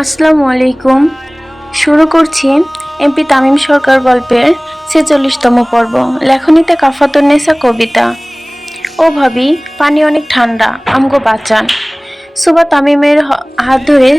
আসসালামু আলাইকুম। শুরু করছি এমপি তামিম সরকার গল্পের ছেচল্লিশতম পর্ব, লেখনীতে কাফাতুন্নেসা কবিতা। ও ভাবি, পানি অনেক ঠান্ডা, আমগো বাঁচান। সুবা তামিমের হাত ধরে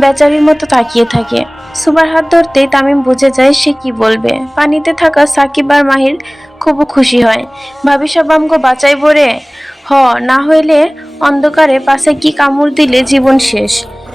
বেচারির মতো তাকিয়ে থাকে। সুবার হাত ধরতেই তামিম বুঝে যায় সে কি বলবে। পানিতে থাকা সাকিব আর মাহির খুব খুশি হয়। ভাবি, সব আমগো বাঁচাই বরে হ, না হইলে অন্ধকারে পাশে কি কামড় দিলে জীবন শেষ?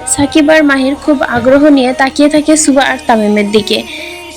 সাকিব আর মাহির খুব আগ্রহ নিয়ে তাকিয়ে থাকে সুবা আর তামিমের দিকে।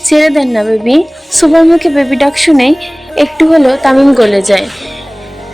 ছেড়ে দেন না বেবি। সুবার মুখে বেবি ডাক শুনেই একটু হলেও তামিম গলে যায়।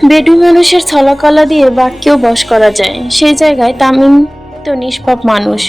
বেডু মানুষের ছলাকলা দিয়ে বাক্যেও বশ করা যায়। সেই জায়গায় তামিম তো নিষ্পাপ মানুষ।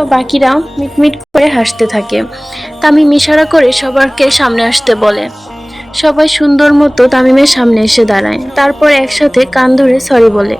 ও বাকিরা মিটমিট করে হাসতে থাকে। তামিম ইশারা করে সবারকে সামনে আসতে বলে। সবাই সুন্দর মতো তামিমের সামনে এসে দাঁড়ায়। তারপর একসাথে কান ধরে সরি বলে।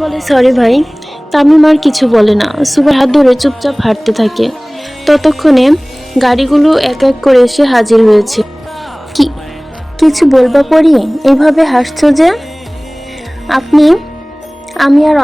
বলে সরি ভাই। তামিম আর কিছু বলে না। সুবার হাত ধরে চুপচাপ হাঁটতে থাকে। ততক্ষণে গাড়িগুলো এক এক করে এসে হাজির হয়েছে। কি, কিছু বলবা পড়ি? এইভাবে হাসছো যে? আপনি, আমি আর,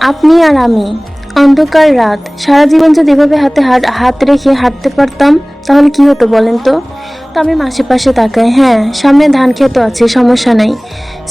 আপনি আর আমি, অন্ধকার রাত। সারা জীবন যদি এভাবে হাত হাত রেখে হাঁটতে পারতাম, তাহলে কি হতো বলেন তো? তামিম আশেপাশে তাকায়। হ্যাঁ সামনে ধান ক্ষেত আছে, সমস্যা নাই।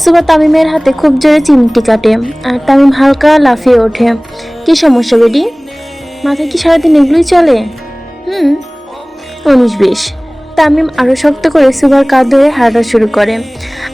সুবা তামিমের হাতে খুব জোরে চিমটি কাটে আর তামিম হালকা লাফিয়ে ওঠে। কি সমস্যা বেডি মাথায় কি সারাদিন এগুলোই চলে? হুম, উনিশ বিশ। তামিম আরও শক্ত করে সুবার কাঁধ ধরে হাঁটা শুরু করে।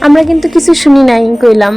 আমরা কিন্তু কিছু শুনি নাই, কইলাম।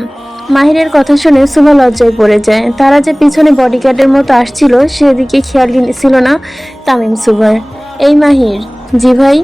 মাহিরের কথা শুনে সুভা লজ্জায় পড়ে যায়। তারা যে পিছনে বডিগার্ডের মতো আসছিল, সেদিকে খেয়াল ছিল না তামিম সুভার। এই মাহির, জি ভাই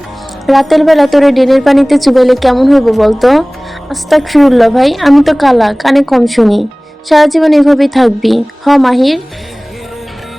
রাতের বেলা তোরে ডেনের পানিতে চুবাইলে কেমন হইব বলতো? আস্তাক ফিরুল্লাহ ভাই, আমি তো কালা, কানে কম শুনি। সারা জীবন এভাবেই থাকবি। হ, মাহির।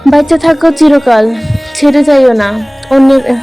বাচ্চা থাকো চিরকাল, ছেড়ে যাইও না অন্যের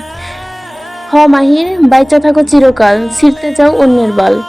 হ, মাহির, বাইচা থাকো চিরকাল, ছিঁড়তে যাও অন্যের বল।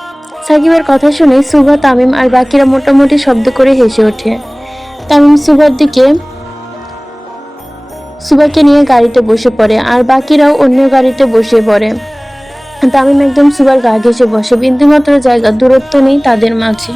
সাকিবের কথা শুনে সুভা, তামিম আর বাকিরা মোটামুটি শব্দ করে হেসে ওঠে। তামিম সুভার দিকে সুভাকে নিয়ে গাড়িতে বসে পড়ে, আর বাকিরাও অন্য গাড়িতে বসে পড়ে। তামিম একদম সুভার গা ঘেসে বসে, বিন্দুমাত্র জায়গা, দূরত্ব নেই তাদের মাঝে।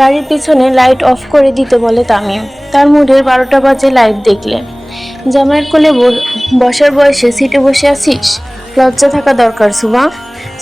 গাড়ির পিছনে লাইট অফ করে দিতে বলে তামিম। তার মুডের বারোটা বাজে লাইট দেখলে। জামাইয়ের কোলে বসার বয়সে সিটে বসে আছিস? লজ্জা থাকা দরকার সুবা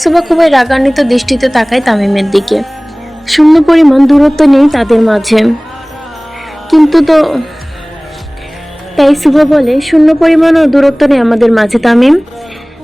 সুবা খুবই রাগান্বিত দৃষ্টিতে তাকায় তামিমের দিকে। শূন্য পরিমাণ দূরত্ব নেই তাদের মাঝে। কিন্তু তো তাই সুভা বলে শূন্য পরিমাণও দূরত্ব নেই আমাদের মাঝে, তামিম।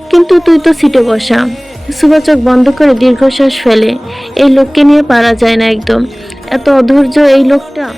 কিন্তু তুই তো সিটে বসা। সুভা চোখ বন্ধ করে দীর্ঘশ্বাস ফেলে। এই লোককে নিয়ে পারা যায় না একদম। এত অধৈর্য এই লোকটা।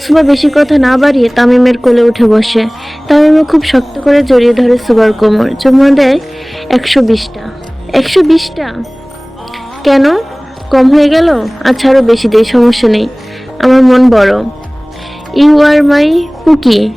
সুবা বেশি কথা না বাড়িয়ে তামিমের কোলে উঠে বসে। তামিমও খুব শক্ত করে জড়িয়ে ধরে সুবার কোমর। চুমা দেয় একশো বিশটা। একশো বিশটা? কেন? কম হয়ে গেল? আচ্ছা আরও বেশি দেয় সমস্যা নেই। আমার মন বড়। You are my pookie.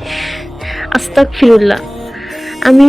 আস্তাক ফিরুল্লাহ আমি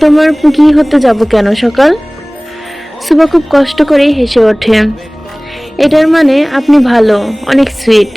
তোমার পুকি হতে যাব কেন সকাল? সুবা খুব কষ্ট করেই হেসে ওঠে। এটার মানে আপনি ভালো, অনেক সুইট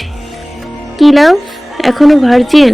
কি লাভ? এখনও ভার্জিন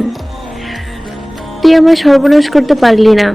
তুই আমার সর্বনাশ করতে পারলি না।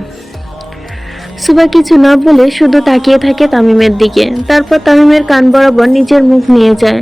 সুবা কিছু না বলে শুধু তাকিয়ে থাকে তামিমের দিকে। তারপর তামিমের কান বরাবর নিজের মুখ নিয়ে যায়।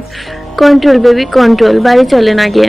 কন্ট্রোল বেবি কন্ট্রোল বাড়ি চলেন আগে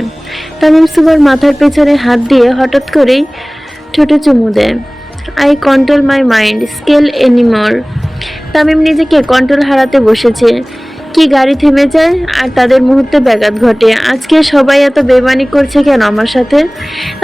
তামিম সুবার মাথার পেছনে হাত দিয়ে হঠাৎ করেই ঠোঁটে চুমু দেয়। I control my mind scale anymore Tamim নিজেকে কন্ট্রোল হারাতে বসেছে। কি গাড়ি থেমে যায় আর তাদের মুহূর্তে ব্যাঘাত ঘটে। আজকে সবাই এত বেমানি করছে কেন আমার সাথে?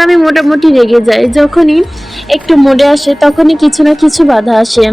আমি মোটামুটি রেগে যাই যখনই একটু মোড়ে আসে, তখনই কিছু না কিছু বাধা আসে।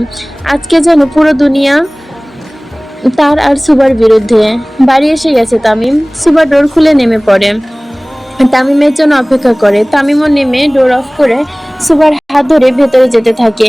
আজকে যেন পুরো দুনিয়া তার আর সুবার বিরুদ্ধে। বাড়ি এসে গেছে তামিম। সুবা ডোর খুলে নেমে পড়ে। তামিমের জন্য অপেক্ষা করে। তামিমও নেমে ডোর অফ করে সুবার হাত ধরে ভেতরে যেতে থাকে।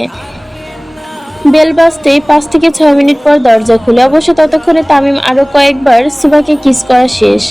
বেল বাজতেই পাঁচ থেকে ছয় মিনিট পর দরজা খুলে। অবশ্য ততক্ষণে তামিম আরও কয়েকবার সুবাকে কিস করা শেষ।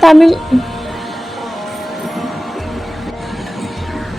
তামিম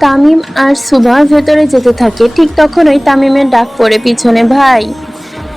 তামিম আর সুভা ভেতরে যেতে থাকে। ঠিক তখনই তামিমের ডাক পড়ে পিছনে, ভাই!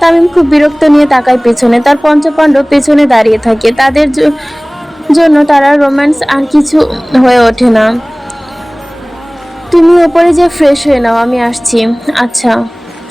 তামিম খুব বিরক্ত নিয়ে তাকায় পেছনে। তার পঞ্চপাণ্ডব পেছনে দাঁড়িয়ে থাকে। তাদের জন্য তারা রোম্যান্স আর কিছু হয়ে ওঠে না। তুমি ওপরে যে ফ্রেশ হয়ে নাও, আমি আসছি। আচ্ছা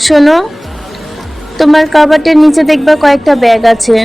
শোনো, তোমার কাবাটের নিচে দেখবা কয়েকটা ব্যাগ আছে।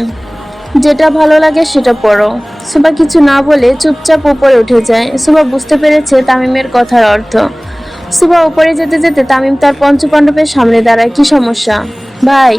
যেটা ভালো লাগে সেটা পরো। সুবা কিছু না বলে চুপচাপ উপরে উঠে যায়। সুবা বুঝতে পেরেছে তামিমের কথার অর্থ। সুবা উপরে যেতে যেতে তামিম তার পঞ্চপাণ্ডবের সামনে দাঁড়ায়। কি সমস্যা? ভাই।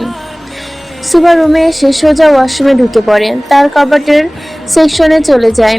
সুবা রুমে এসে সোজা ওয়াশরুমে ঢুকে পড়ে। তার কাবাটের সেকশনে চলে যায়।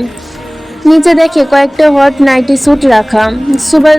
নিচে দেখে কয়েকটা হট নাইটি স্যুট রাখা। সুবা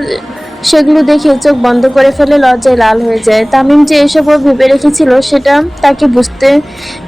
সেগুলো দেখে চোখ বন্ধ করে ফেলে লজ্জায় লাল হয়ে যায়। তামিম যে এসব ও ভেবে রেখেছিল, সেটা তাকে বুঝতে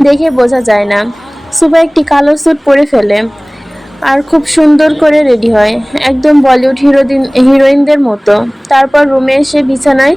দেখে বোঝা যায় না। সুবা একটি কালো স্যুট পরে ফেলে। আর খুব সুন্দর করে রেডি হয়। একদম বলিউড হিরোদিন হিরোইনদের মতো। তারপর রুমে এসে বিছানায়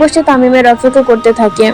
বসে তামিমের অপেক্ষা করতে থাকে।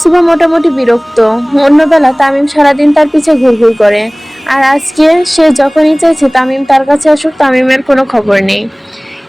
সুবা মোটামুটি বিরক্ত। অন্যবেলা তামিম সারাদিন তার পিছে ঘুরঘুর করে। আর আজকে সে যখনই চাইছে তামিম তার কাছে আসুক, তামিমের কোনো খবর নেই।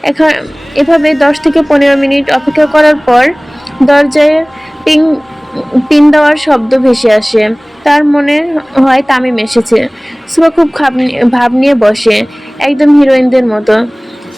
এখন এভাবে দশ থেকে পনেরো মিনিট অপেক্ষা করার পর দরজায় পিং, পিন দেওয়ার শব্দ ভেসে আসে। তার মনে হয় তামিম এসেছে। সুবা খুব ভাব নিয়ে বসে, একদম হিরোইনদের মতো।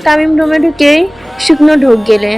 তামিম রুমে ঢুকেই শুকনো ঢোক গেলে,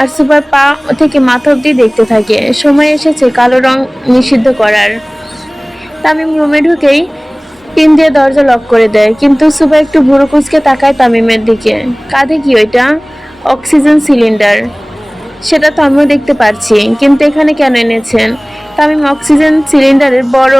আর সুপার পা থেকে মাথা অব্দি দেখতে থাকে। সময় এসেছে কালো রং নিষিদ্ধ করার। তামিম রুমে ঢুকেই পিন দিয়ে দরজা লক করে দেয়, কিন্তু সুবা একটু ভুরু কুচকে তাকায় তামিমের দিকে। কাঁধে কি ওইটা? Oxygen cylinder. সেটা তো আমিও দেখতে পারছি, কিন্তু এখানে কেন এনেছেন? তামিম অক্সিজেন সিলিন্ডারের বড়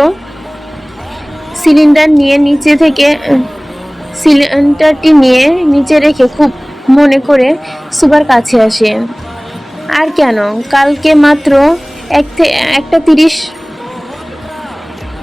সিলিন্ডার নিয়ে নিচে থেকে, সিলিন্ডারটি নিয়ে নিচে রেখে খুব মনে করে সুবার কাছে আসে। আর কেন? কালকে মাত্র এক একটা তিরিশ,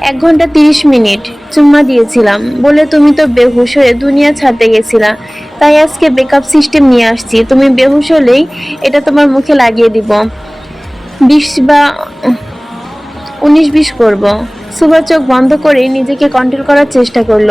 এক ঘণ্টা তিরিশ মিনিট চুম্মা দিয়েছিলাম। বলে, তুমি তো বেহুশ হয়ে দুনিয়া ছাড়তে গেছিলা। তাই আজকে বেকআপ সিস্টেম নিয়ে আসছি। তুমি বেহুশ হলেই এটা তোমার মুখে লাগিয়ে দিব। বিশ বা উনিশ বিশ করব। সুভা চোখ বন্ধ করে নিজেকে কন্ট্রোল করার চেষ্টা করল।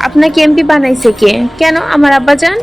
আপনাকে এমপি বানাইছে কে? কেন আমার আব্বাজান?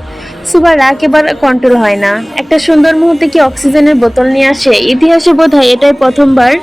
সুভার রাগ এবার কন্ট্রোল হয় না। একটা সুন্দর মুহূর্তে কি অক্সিজেনের বোতল নিয়ে আসে? ইতিহাসে বোধহয় এটাই প্রথমবার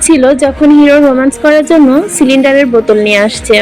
ছিল যখন হিরো রোমান্স করার জন্য সিলিন্ডারের বোতল নিয়ে আসছে।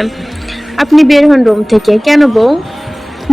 আপনি বের হন রুম থেকে। কেন বউ?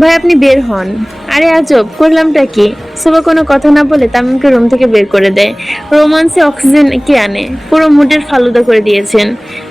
ভাই, আপনি বের হন। আরে আজব, করলামটা কি? সুবা কোনো কথা না বলে তামিমকে রুম থেকে বের করে দেয়। রোমান্সে অক্সিজেন কে আনে? পুরো মুডের ফালুদা করে দিয়েছেন।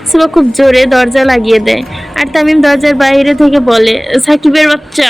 সুবা খুব জোরে দরজা লাগিয়ে দেয় আর তামিম দরজার বাইরে থেকে বলে, সাকিবের বাচ্চা।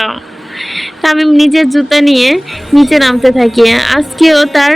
তামিম নিজের জুতা নিয়ে নিচে নামতে থাকে। আজকেও তার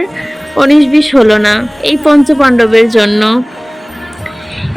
উনিশ বিশ হলো না, এই পঞ্চপাণ্ডবের জন্য।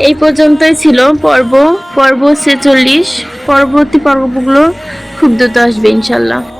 এই পর্যন্তই ছিল পর্ব। পর্ব ছেচল্লিশ। পরবর্তী পর্বগুলো খুব দ্রুত আসবে, ইনশাল্লাহ।